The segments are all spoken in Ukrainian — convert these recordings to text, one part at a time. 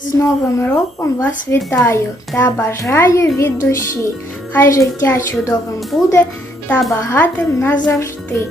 З Новим роком вас вітаю та бажаю від душі. Хай життя чудовим буде та багатим назавжди.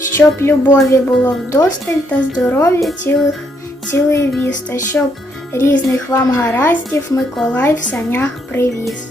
Щоб любові було вдосталь та здоров'я цілих, цілий віз, та щоб різних вам гараздів Миколай в санях привіз.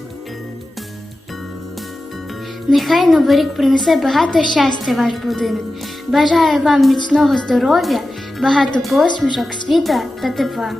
Нехай новий рік принесе багато щастя ваш будинок. Бажаю вам міцного здоров'я, багато посмішок, світла та тепла.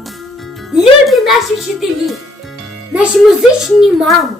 Любі наші вчителі, наші музичні мами,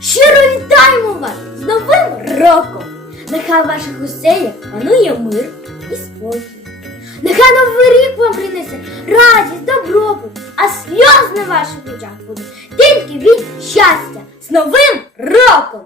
щиро вітаємо вас з Новим роком! Нехай в ваших оселях панує мир і спокій. Нехай новий рік вам принесе радість, добробут, а сльоз на ваших очах будуть тільки від щастя з Новим роком!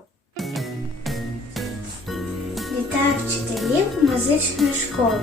Вітаю вчителів музичної школи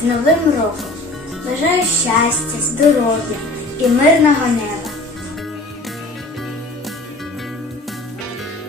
з Новим роком. Бажаю щастя, здоров'я і мирного неба.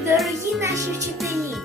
Дорогі наші вчителі,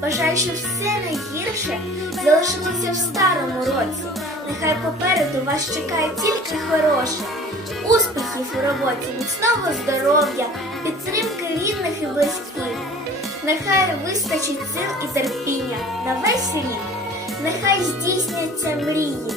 бажаю, щоб все найгірше залишилося в старому році. Нехай попереду вас чекає тільки хороше. Успіхів у роботі, міцного здоров'я, підтримки рідних і близьких. Нехай вистачить сил і терпіння на весь рік. Нехай здійсняться мрії.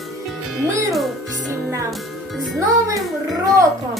Миру всім нам з Новим роком!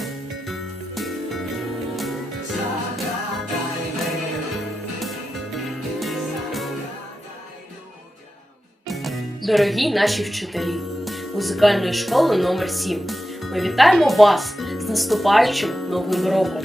Дорогі наші вчителі музикальної школи номер 7 Ми вітаємо вас з наступаючим новим роком.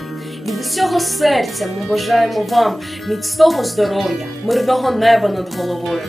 Від усього серця ми бажаємо вам міцного здоров'я, мирного неба над головою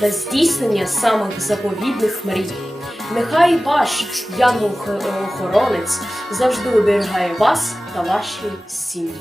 та здійснення самих заповідних мрій. Нехай ваш янгол-охоронець завжди оберігає вас та ваші сім'ї.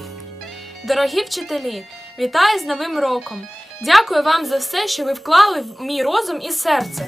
Дорогі вчителі, вітаю з Новим роком! Дякую вам за все, що ви вклали в мій розум і серце.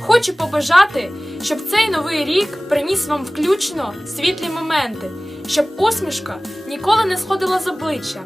Хочу побажати, щоб цей новий рік приніс вам включно світлі моменти, щоб усмішка ніколи не сходила з обличчя,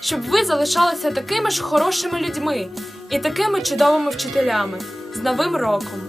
щоб ви залишалися такими ж хорошими людьми і такими чудовими вчителями. З Новим роком!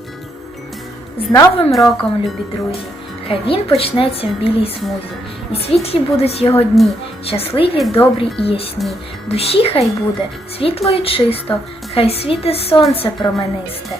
З Новим роком, любі друзі! Хай він почнеться в білій смузі, і світлі будуть його дні, щасливі, добрі і ясні. Душі хай буде світло і чисто, хай світе сонце променисте,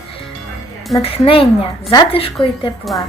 натхнення, затишку і тепла,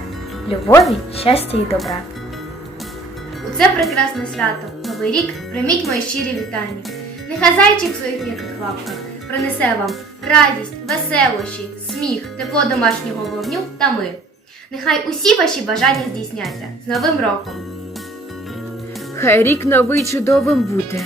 любові, щастя і добра. У це прекрасне свято, Новий рік, прийміть мої щирі вітання. Нехай зайчик своїх м'яких лапках принесе вам радість, веселощі, сміх, тепло домашнього вогню та мир. Нехай усі ваші бажання здійсняться з Новим роком! Хай рік новий чудовим буде,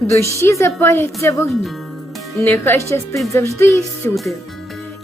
душі запаляться вогні, нехай щастить завжди і всюди,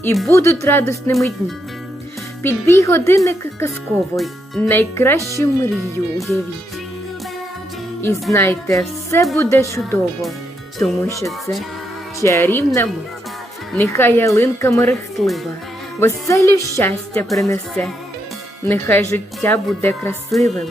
і будуть радісними дні. Підбій годинника казковий, найкращу мрію уявіть. І знайте, все буде чудово, тому що це чарівна мить. Нехай ялинка мерехтлива, веселю щастя принесе. Нехай життя буде красивим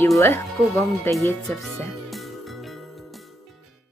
і легко вам дається все.